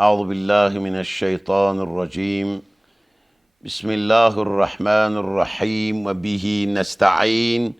أعوذ بالله من الشيطان الرجيم بسم الله الرحمن الرحيم وبه نستعين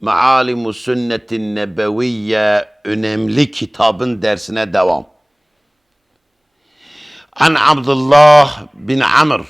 Maalimu Sünnetin Nebeviye önemli kitabın dersine devam. An Abdullah bin Amr.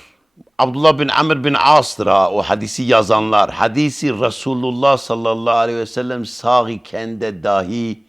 Abdullah bin Amr bin As'tır ha, o hadisi yazanlar. Hadisi Resulullah sallallahu aleyhi ve sellem sağ iken de dahi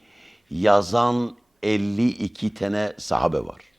yazan 52 tane sahabe var.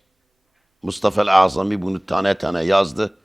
Mustafa el-Azami bunu tane tane yazdı.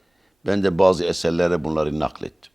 Ben de bazı eserlere bunları naklettim.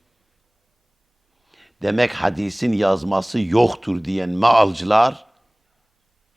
Demek hadisin yazması yoktur diyen maalcılar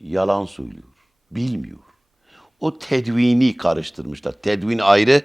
yalan söylüyor. Bilmiyor. O tedvini karıştırmışlar. Tedvin ayrı.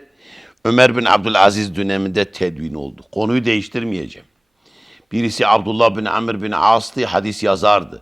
Ömer bin Abdülaziz döneminde tedvin oldu. Konuyu değiştirmeyeceğim. Birisi Abdullah bin Amr bin As'tı, hadis yazardı.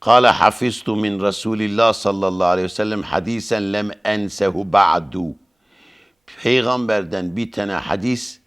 Kale hafiztu min Resulillah sallallahu aleyhi ve sellem hadisen lem ensehu ba'du. Peygamberden bir tane hadis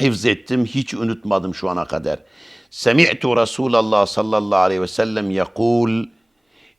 hifz ettim, hiç unutmadım şu ana kadar. Semi'tu Resulallah sallallahu aleyhi ve sellem yakul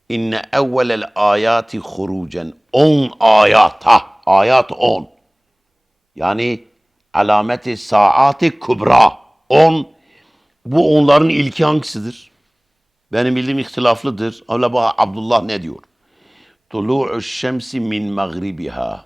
inne evvelel ayati hurucen. 10 ayat, ha, ayat 10. Yani alameti saati kubra. 10. Bu onların ilki hangisidir? Benim bildiğim ihtilaflıdır. Bak Abdullah ne diyor? Tulu'u şemsi min magribiha.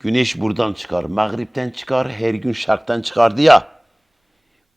Güneş buradan çıkar, mağripten çıkar, her gün şarktan çıkardı ya.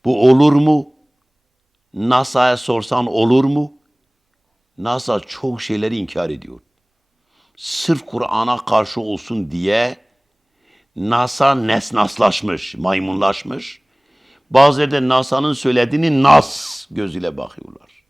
Bu olur mu? NASA'ya sorsan olur mu? NASA çok şeyleri inkar ediyor. Sırf Kur'an'a karşı olsun diye NASA nesnaslaşmış, maymunlaşmış. Bazıları da NASA'nın söylediğini nas gözüyle bakıyorlar.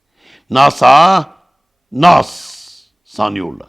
NASA nas sanıyorlar.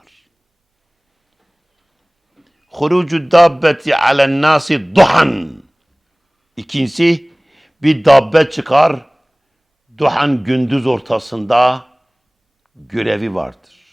Hurucu dabbeti alen nasi duhan. İkincisi bir dabbe çıkar. Duhan gündüz ortasında görevi vardır.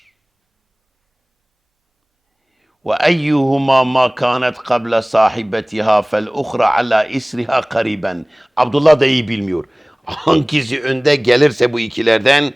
Ma kanet qabla sahibetiha fel uhra ala isriha kariben. Abdullah da iyi bilmiyor. Hangisi önde gelirse bu ikilerden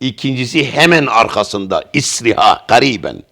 ikincisi hemen arkasında isriha kariben.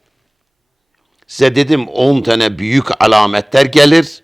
Size dedim 10 tane büyük alametler gelir.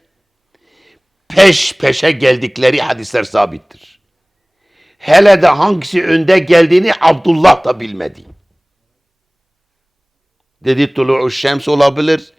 Peş peşe geldikleri hadisler sabittir. Hele de hangisi önde geldiğini Abdullah da bilmedi. Dedi tulu'u şems olabilir.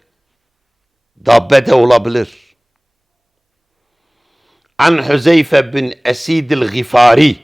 Dabbe de olabilir. An Hüzeyfe bin Esidil Gifari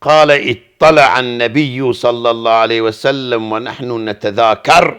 Kale ittala'an nebiyyü sallallahu aleyhi ve sellem ve nahnu netezâker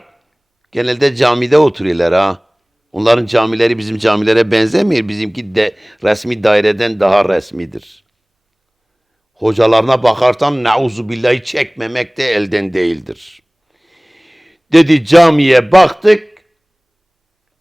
Genelde camide oturuyorlar ha. Onların camileri bizim camilere benzemiyor. Bizimki de resmi daireden daha resmidir. Hocalarına bakarsan nauzu billahi çekmemek de elden değildir. Dedi camiye baktık.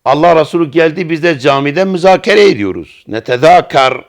Allah Resulü geldi biz de camide müzakere ediyoruz. Ne tezakar.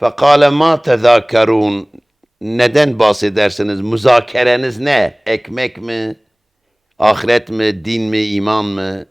Fekale ma tezakarun. Neden bahsedersiniz? Müzakereniz ne? Ekmek mi? Ahiret mi, din mi, iman mı?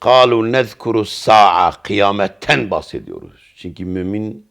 Kalu nezkuru sa'a kıyametten bahsediyoruz. Çünkü mümin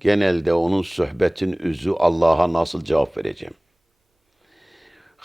genelde onun sohbetin üzü Allah'a nasıl cevap vereceğim.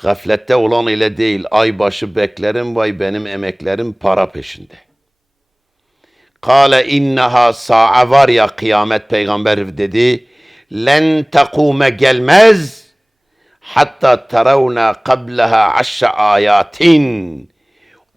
Gaflette olan ile değil, ay başı beklerim vay benim emeklerim para peşinde. Kale innaha sa'a var ya kıyamet peygamber dedi. Len tekume gelmez hatta teravna qablaha aşşa ayatin.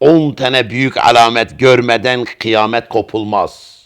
On tane büyük alamet görmeden kıyamet kopulmaz.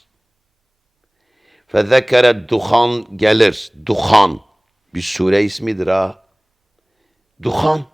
Fezekere duhan gelir. Duhan. Bir sure ismidir ha. Duhan.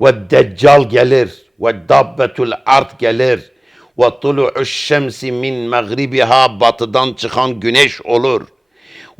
Ve deccal gelir. Ve dabbetul art gelir. Ve tulu'u şemsi min mağribiha batıdan çıkan güneş olur.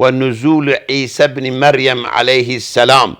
Ve nüzulü İsa ibn Meryem aleyhisselam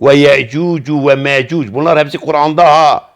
ve Ye'cucu ve Me'cuc. Bunlar hepsi Kur'an'da ha.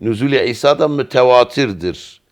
Nüzul-i İsa da mütevatirdir.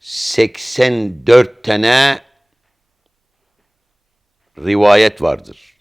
84 tane rivayet vardır.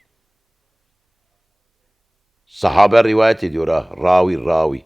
Sahabe rivayet ediyor ha. Ravi, ravi.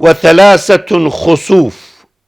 Ve thelâsetun husuf.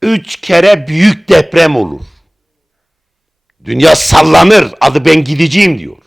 Üç kere büyük deprem olur. Dünya sallanır. Adı ben gideceğim diyor.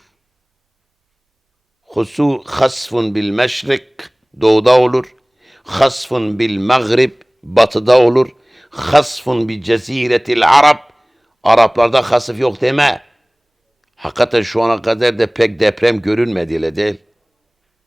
Husu hasfun bil meşrik doğuda olur. Hasfun bil mağrib batıda olur. Hasfun bi ceziretil Arab Araplarda hasıf yok deme. Hakikaten şu ana kadar da pek deprem görünmedi öyle değil.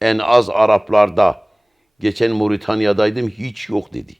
En az Araplarda. Geçen Moritanya'daydım hiç yok dedi.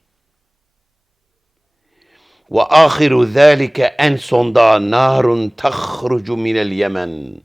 Ve ahiru zâlike en sonda narun tahrucu minel Yemen.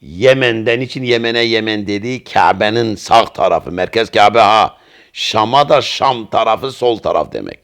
Yemen'den için Yemen'e Yemen dedi. Kabe'nin sağ tarafı. Merkez Kabe ha. Şam'a da Şam tarafı sol taraf demek.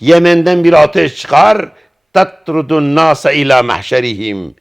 Yemen'den bir ateş çıkar. Tatrudun nasa ila mahşerihim.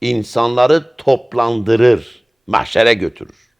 İnsanları toplandırır. Mahşere götürür.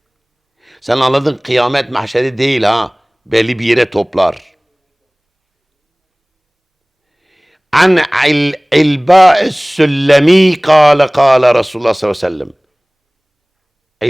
Sen anladın kıyamet mahşeri değil ha. Belli bir yere toplar. An il ilba süllemi kâle kâle Resulullah sallallahu aleyhi ve sellem.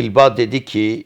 İlba dedi ki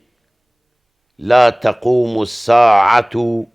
La tekumu saatu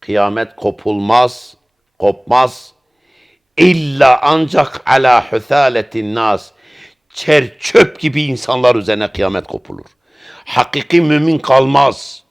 kıyamet kopulmaz, kopmaz. İlla ancak ala hüthaletin nas çer çöp gibi insanlar üzerine kıyamet kopulur. Hakiki mümin kalmaz.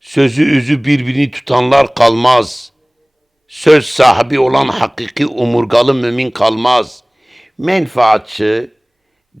Sözü üzü birbirini tutanlar kalmaz. Söz sahibi olan hakiki umurgalı mümin kalmaz. Menfaatçı,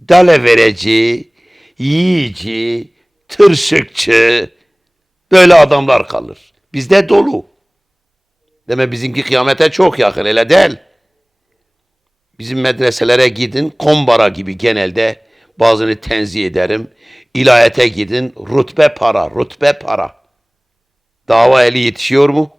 dale verici, yiyici, tırşıkçı böyle adamlar kalır. Bizde dolu. Deme bizimki kıyamete çok yakın öyle değil. Bizim medreselere gidin kombara gibi genelde bazını tenzih ederim. İlahiyete gidin rutbe para, rutbe para. Dava eli yetişiyor mu?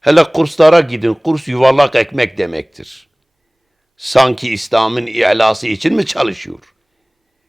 Hele kurslara gidin. Kurs yuvarlak ekmek demektir. Sanki İslam'ın ilası için mi çalışıyor?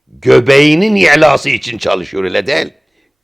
Göbeğinin ilası için çalışıyor öyle değil.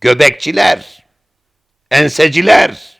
Göbekçiler, enseciler.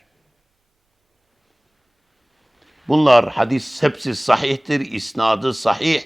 Bunlar hadis hepsi sahihtir, isnadı sahih.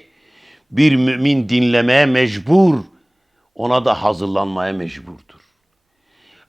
Bir mümin dinlemeye mecbur, ona da hazırlanmaya mecburdur.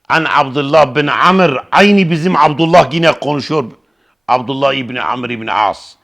An Abdullah bin Amr, aynı bizim Abdullah yine konuşuyor. Abdullah İbni Amr İbni As.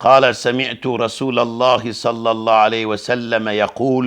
قال سمعت رسول الله صلى الله عليه وسلم يقول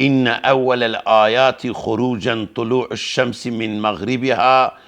إن أول الآيات خروجا طلوع الشمس من مغربها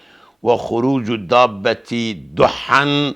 وخروج الدابة دحا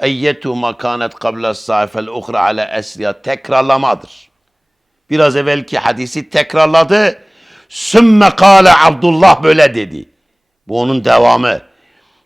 اyyetuma kânet qabla sayfel uhra ala esriya tekrarlamadır. Biraz evvelki hadisi tekrarladı. Sümme kâle Abdullah böyle dedi. Bu onun devamı.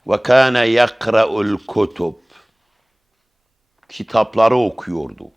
Ve kâne yakra'ul kutub. Kitapları okuyordu.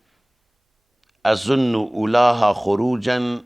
Ezunnu ulaha hurucen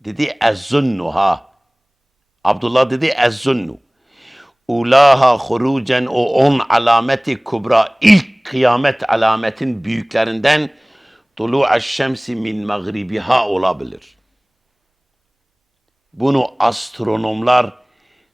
dedi ezunnuha. Abdullah dedi ezunnu ulaha hurucen o on alameti kubra ilk kıyamet alametin büyüklerinden tulu'a şemsi min mağribiha olabilir. Bunu astronomlar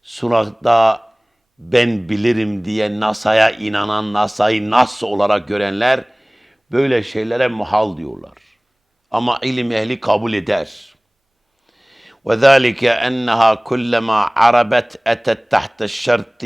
sunakta ben bilirim diye NASA'ya inanan, NASA'yı NAS olarak görenler böyle şeylere muhal diyorlar. Ama ilim ehli kabul eder. وذلك أنها كلما عربت أتت تحت الشرط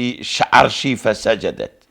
عرشي فسجدت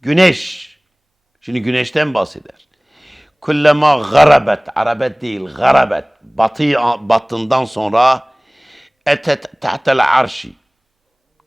Güneş. Şimdi güneşten bahseder. Kullema garabet, arabet değil, garabet. Batı, battığından sonra etet tahtel arşi.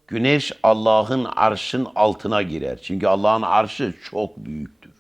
Güneş Allah'ın arşın altına girer. Çünkü Allah'ın arşı çok büyüktür.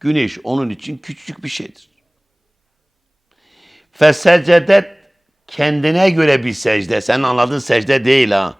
Güneş onun için küçük bir şeydir. Fesecedet kendine göre bir secde. Sen anladın secde değil ha.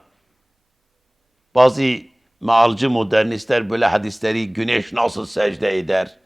Bazı maalcı modernistler böyle hadisleri güneş nasıl secde eder?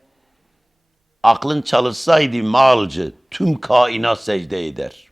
Aklın çalışsaydı maalcı tüm kainat secde eder.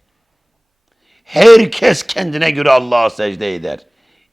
Herkes kendine göre Allah'a secde eder.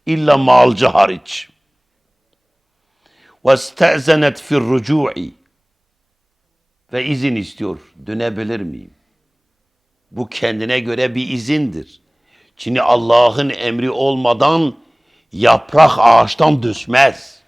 İlla malcı hariç. وَاسْتَأْزَنَتْ فِي الرُّجُوعِ Ve izin istiyor. Dönebilir miyim? Bu kendine göre bir izindir. Çünkü Allah'ın emri olmadan yaprak ağaçtan düşmez.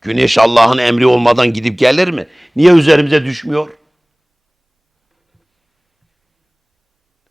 Güneş Allah'ın emri olmadan gidip gelir mi? Niye üzerimize düşmüyor?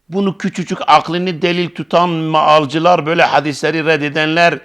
Bunu küçücük aklını delil tutan maalcılar, böyle hadisleri reddedenler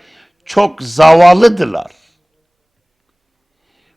çok zavallıdırlar.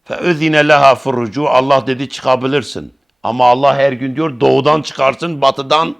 فَاُذِنَ لَهَا فُرُّجُوا Allah dedi çıkabilirsin. Ama Allah her gün diyor doğudan çıkarsın, batıdan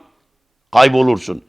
kaybolursun.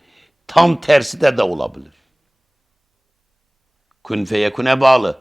Tam tersi de de olabilir. Kun feyekune bağlı.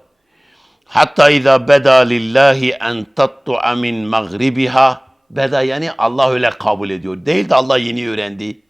Hatta izâ beda lillahi en tattu'a min magribiha beda yani Allah öyle kabul ediyor. Değil de Allah yeni öğrendi.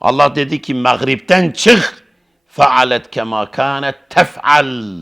Allah dedi ki mağripten çık. Faalet kema kanet tef'al.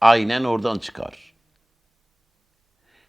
Aynen oradan çıkar.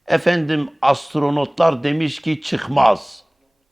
Efendim astronotlar demiş ki çıkmaz.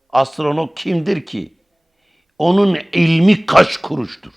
Astronot kimdir ki? Onun ilmi kaç kuruştur?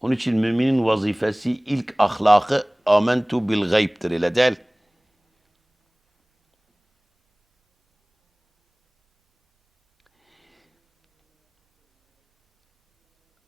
Onun için müminin vazifesi ilk ahlakı amentu bil gayb'tir öyle değil.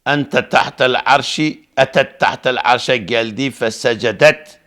Ente tahtel arşi etet tahtel arşe geldi fesecedet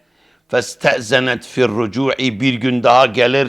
festezenet fir rucu'i bir gün daha gelir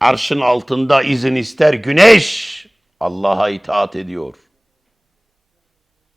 arşın altında izin ister güneş Allah'a itaat ediyor.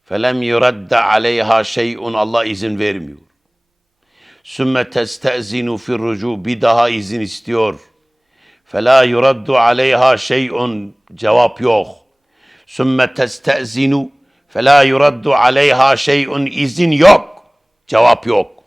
Felem yuradda aleyha şey'un Allah izin vermiyor. Sümme testezinu fir rucu bir daha izin istiyor. Fela yuraddu aleyha şey'un cevap yok. Sümme testezinu fela yuraddu aleyha şey'un izin yok. Cevap yok.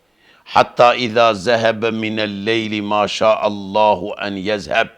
Hatta izâ zehebe minel leyli ma Allahu en yezheb.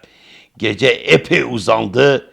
Gece epey uzandı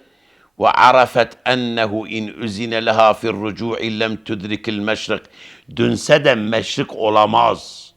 ve arafet ennehu in üzine leha fir rucu'i lem tudrikil meşrik. Dünse de meşrik olamaz.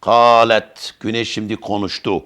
Kalet güneş şimdi konuştu.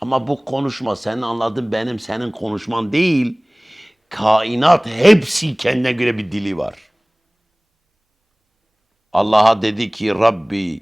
Ama bu konuşma senin anladın benim senin konuşman değil. Kainat hepsi kendine göre bir dili var. Allah'a dedi ki Rabbi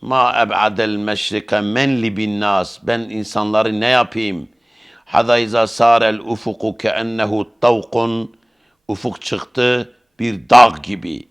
ma eb'adel meşrike men li bin nas. Ben insanları ne yapayım? Hada iza sarel ufuku ke ennehu tavkun. Ufuk çıktı bir dağ gibi.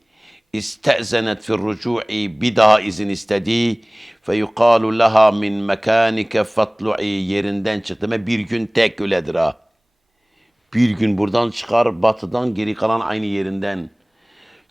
İstezenet fir rucu'i bir daha izin istedi. Fe yukalu laha min mekanike fatlu'i yerinden çıktı. Ve bir gün tek öyledir ha. Bir gün buradan çıkar batıdan geri kalan aynı yerinden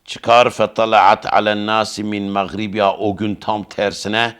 çıkar fetalaat alen nasi min magribiha o gün tam tersine.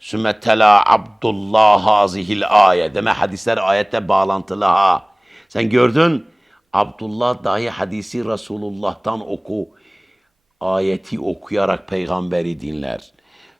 Sümme tela Abdullah hazihil ayet deme hadisler ayette bağlantılı ha. Sen gördün Abdullah dahi hadisi Resulullah'tan oku. Ayeti okuyarak peygamberi dinler.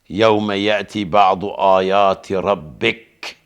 Yevme ye'ti ba'du ayati rabbik.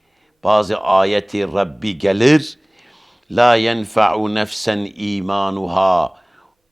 Bazı ayeti Rabbi gelir. La yenfa'u nefsen imanuha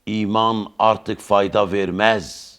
iman artık fayda vermez.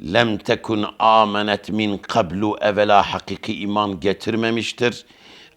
Lem tekun amenet min kablu evvela hakiki iman getirmemiştir.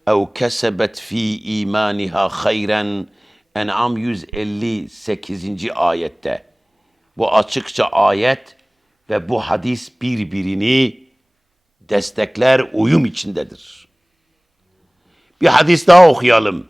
Ev kesebet fi imaniha hayren. En'am 158. ayette. Bu açıkça ayet ve bu hadis birbirini destekler, uyum içindedir. Bir hadis daha okuyalım.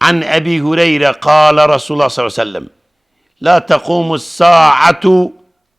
An Ebi Hureyre kâle Resulullah sallallahu aleyhi ve sellem. La tekumus saatu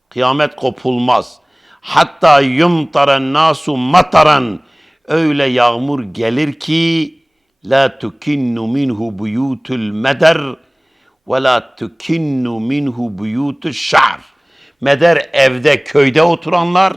kıyamet kopulmaz. Hatta yumtaran nasu mataran öyle yağmur gelir ki la tukinnu minhu buyutul meder ve la tukinnu minhu buyutul şa'ar. Meder evde köyde oturanlar,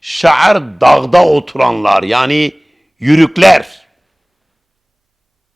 şa'ar dağda oturanlar yani yürükler.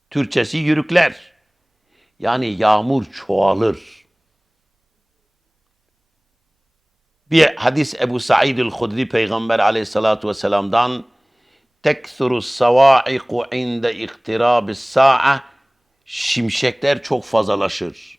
Türkçesi yürükler. Yani yağmur çoğalır. Bir hadis Ebu Sa'id el-Hudri Peygamber aleyhissalatu vesselam'dan tekthuru savaiku inde iktirabis sa'a şimşekler çok fazlalaşır.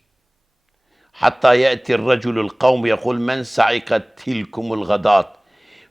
Hatta ye'tir raculul kavm yekul men sa'ika tilkumul gadat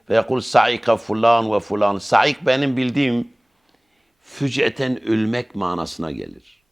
ve yekul sa'ika fulan ve fulan. Sa'ik benim bildiğim füceten ölmek manasına gelir.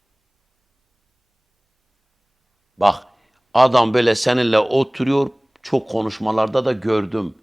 Bak adam böyle seninle oturuyor çok konuşmalarda da gördüm.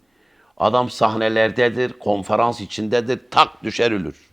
Adam sahnelerdedir, konferans içindedir, tak düşer ölür.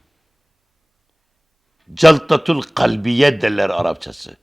Caltatul kalbiye derler Arapçası.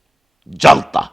Calta.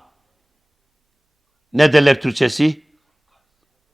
Ne derler Türkçesi?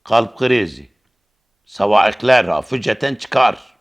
Kalp krizi. Savaikler füceten çıkar.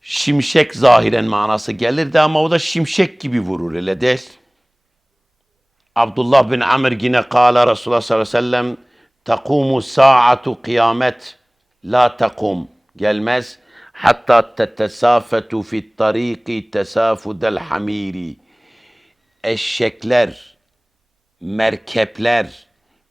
Şimşek zahiren manası gelir de ama o da şimşek gibi vurur öyle değil. Abdullah bin Amr yine kâle Resulullah sallallahu aleyhi ve sellem tekumu sa'atu kıyamet La takum gelmez. Hatta tetesafetu fit tariki tesafudel hamiri. Eşekler, merkepler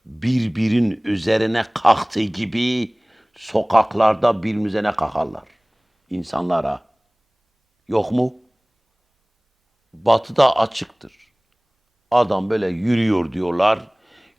birbirinin üzerine kalktığı gibi sokaklarda birbirinin üzerine kalkarlar. İnsanlara. Yok mu? Batıda açıktır. Adam böyle yürüyor diyorlar.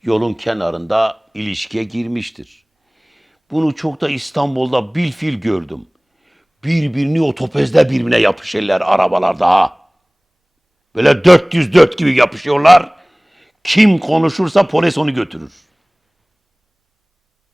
Yolun kenarında ilişkiye girmiştir. Bunu çok da İstanbul'da bilfil gördüm. Birbirini otopezde birbirine yapışırlar arabalarda ha. Böyle 404 gibi yapışıyorlar. Kim konuşursa polis onu götürür.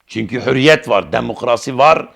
Çünkü hürriyet var, demokrasi var.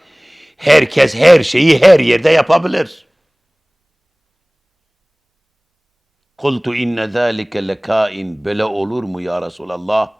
Herkes her şeyi her yerde yapabilir. Kultu inne zâlike lekain böyle olur mu ya Resulallah?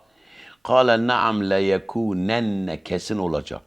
Kâle naam le yekûnenne kesin olacak.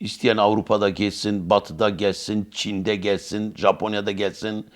İsteyen Avrupa'da gelsin, Batı'da gelsin, Çin'de gelsin, Japonya'da gelsin,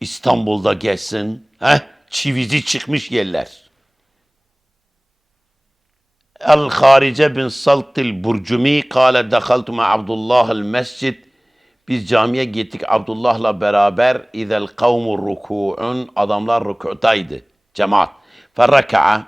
İstanbul'da gelsin. Heh, çivici çıkmış yerler. El-Harice bin Saltil Burcumi kâle dehaltu ma Abdullah el mescid. Biz camiye gittik Abdullah'la beraber. İzel kavmu ruku'un. Adamlar rükûdaydı. Cemaat. Ferreka'a.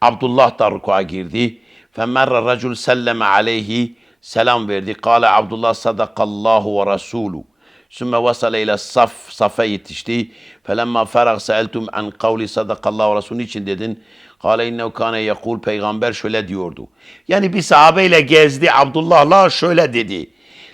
Abdullah da rükûa girdi. Femerre racul selleme aleyhi. Selam verdi. Kale Abdullah sadakallahu ve rasulu. Sümme vesale ile saf, safa yetişti. Felemma ferag seeltum an kavli sadakallahu ve rasulü için dedin. Kale innehu kâne yekul peygamber şöyle diyordu. Yani bir sahabeyle gezdi Abdullah'la şöyle dedi.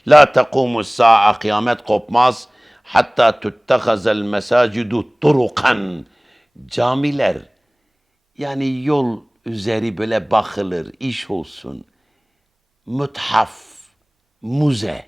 La tekumu sa'a kıyamet kopmaz. Hatta tuttehazel mesacidu turukan. Camiler yani yol üzeri böyle bakılır, iş olsun. Müthaf, müze.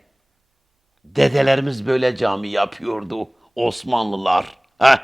Dedelerimiz böyle cami yapıyordu. Osmanlılar. Heh.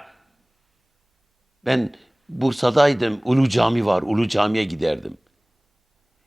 Ben Bursa'daydım. Ulu Cami var. Ulu Cami'ye giderdim.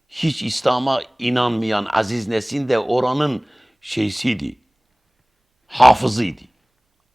Hiç İslam'a inanmayan Aziz Nesin de oranın şeysiydi. Hafızıydı.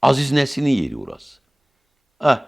Aziz Nesin'in yeri orası. Heh.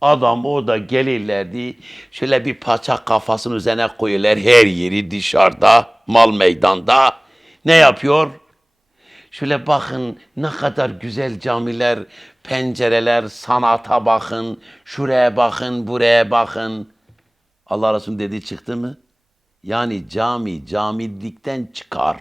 Adam orada gelirlerdi. Şöyle bir paça kafasının üzerine koyuyorlar. Her yeri dışarıda, mal meydanda. Ne yapıyor? Şöyle bakın ne kadar güzel camiler, pencereler, sanata bakın, şuraya bakın, buraya bakın. Allah Resulü dedi çıktı mı? Yani cami camilikten çıkar.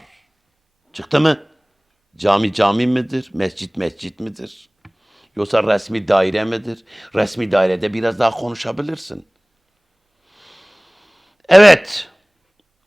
Çıktı mı? Cami cami midir? Mescit mescit midir? Yoksa resmi daire midir? Resmi dairede biraz daha konuşabilirsin. Evet.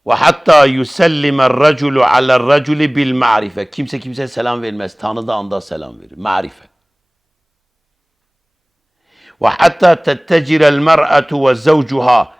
Ve hatta yusellime raculu ala raculi bil ma'rife. Kimse kimseye selam vermez. Tanıdığı anda selam verir. Ma'rife. Ve hatta tettecirel mer'atu ve zavcuha.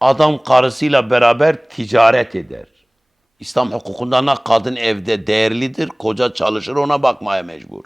Adam karısıyla beraber ticaret eder. İslam hukukunda kadın evde değerlidir, koca çalışır ona bakmaya mecbur.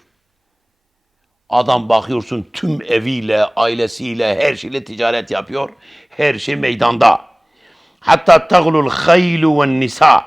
Adam bakıyorsun tüm eviyle, ailesiyle, her şeyle ticaret yapıyor. Her şey meydanda. Hatta taglul haylu ve nisa.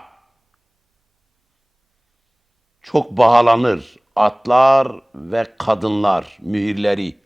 Çok bahalanır atlar ve kadınlar mühirleri.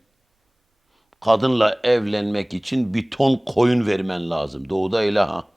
Kadınla evlenmek için bir ton koyun vermen lazım. Doğuda öyle ha.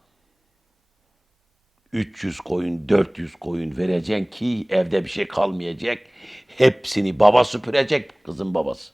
300 koyun, 400 koyun vereceksin ki evde bir şey kalmayacak. Hepsini baba süpürecek, kızın babası.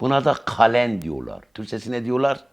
Buna da kalen diyorlar. Türkçesi ne diyorlar?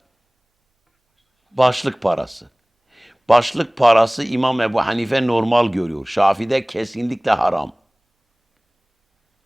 Başlık parası. Başlık parası İmam Ebu Hanife normal görüyor. Şafi'de kesinlikle haram.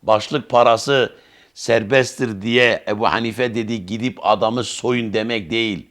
Başlık parası serbesttir diye Ebu Hanife dedi gidip adamı soyun demek değil.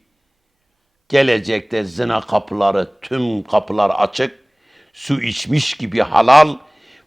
Gelecekte zina kapıları, tüm kapılar açık, su içmiş gibi halal.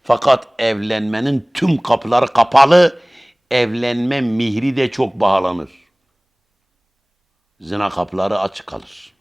Fakat evlenmenin tüm kapıları kapalı, evlenme mihri de çok bağlanır. Zina kapıları açık kalır.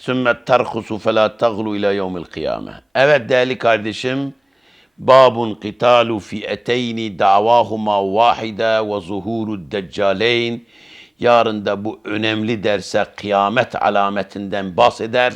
Sümmet terhusu felâ taglu ila yevmil kıyame. Evet değerli kardeşim, babun qitalu fi'eteyni davahuma vahide ve zuhuru deccaleyn. Yarın da bu önemli derse kıyamet alametinden bahseder.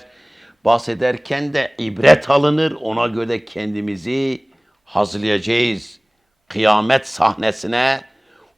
Bahsederken de ibret alınır. Ona göre kendimizi hazırlayacağız. Kıyamet sahnesine,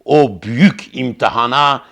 o büyük imtihana,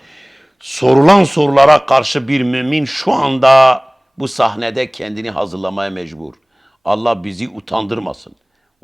sorulan sorulara karşı bir mümin şu anda bu sahnede kendini hazırlamaya mecbur. Allah bizi utandırmasın.